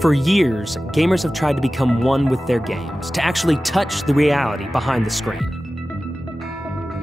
For years, gamers have tried to become one with their games, to actually touch the reality behind the screen.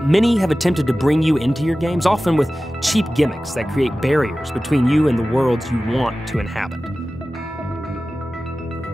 Many have attempted to bring you into your games, often with cheap gimmicks that create barriers between you and the worlds you want to inhabit.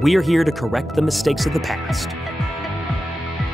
We are here to correct the mistakes of the past.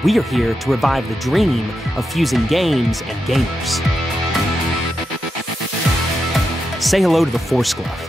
We are here to revive the dream of fusing games and gamers. Say hello to the Force Glove.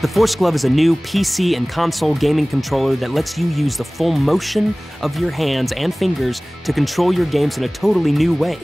The Force Glove is a new PC and console gaming controller that lets you use the full motion of your hands and fingers to control your games in a totally new way.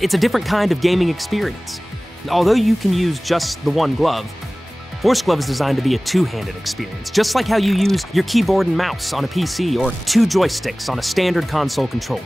It's a different kind of gaming experience. Although you can use just the one glove, Force Glove is designed to be a two-handed experience, just like how you use your keyboard and mouse on a PC or two joysticks on a standard console controller.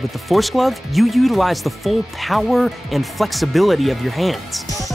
With the Force Glove, you utilize the full power and flexibility of your hands.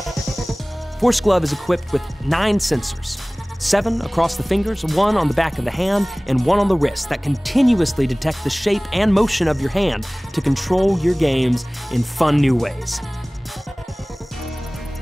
Force Glove is equipped with nine sensors seven across the fingers, one on the back of the hand, and one on the wrist that continuously detect the shape and motion of your hand to control your games in fun new ways.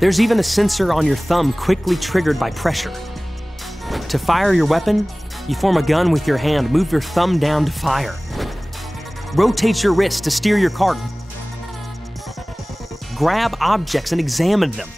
There's even a sensor on your thumb quickly triggered by pressure. To fire your weapon, you form a gun with your hand, move your thumb down to fire. Rotate your wrist to steer your cart. Grab objects and examine them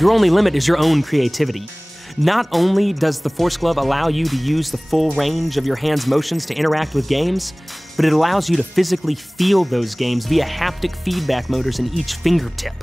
your only limit is your own creativity. Not only does the Force Glove allow you to use the full range of your hand's motions to interact with games, but it allows you to physically feel those games via haptic feedback motors in each fingertip.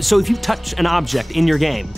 So if you touch an object in your game,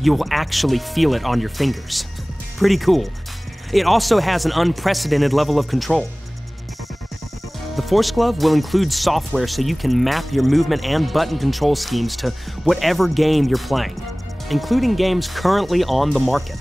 you will actually feel it on your fingers. Pretty cool. It also has an unprecedented level of control. The Force Glove will include software so you can map your movement and button control schemes to whatever game you're playing, including games currently on the market.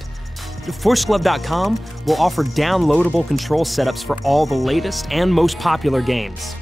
ForceGlove.com will offer downloadable control setups for all the latest and most popular games.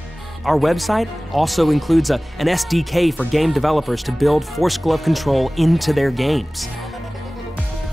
Our website also includes a, an SDK for game developers to build Force Glove control into their games.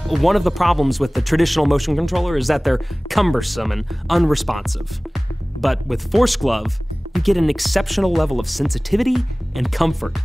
One of the problems with the traditional motion controller is that they're cumbersome and unresponsive. But with Force Glove, you get an exceptional level of sensitivity and comfort.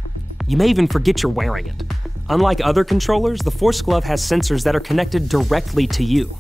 You may even forget you're wearing it. Unlike other controllers, the Force Glove has sensors that are connected directly to you.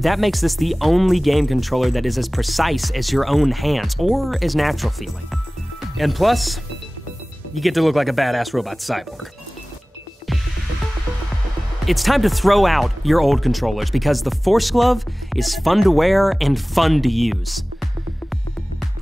That makes this the only game controller that is as precise as your own hands, or as natural feeling. And plus, you get to look like a badass robot cyborg. It's time to throw out your old controllers because the Force Glove is fun to wear and fun to use.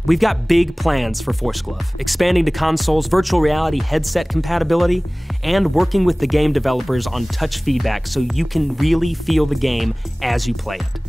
We've got big plans for Force Glove, expanding to consoles, virtual reality headset compatibility, and working with the game developers on touch feedback so you can really feel the game as you play it.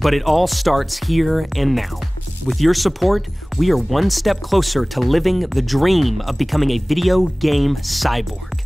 But it all starts here and now. With your support, we are one step closer to living the dream of becoming a video game cyborg.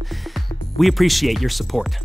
We appreciate your support.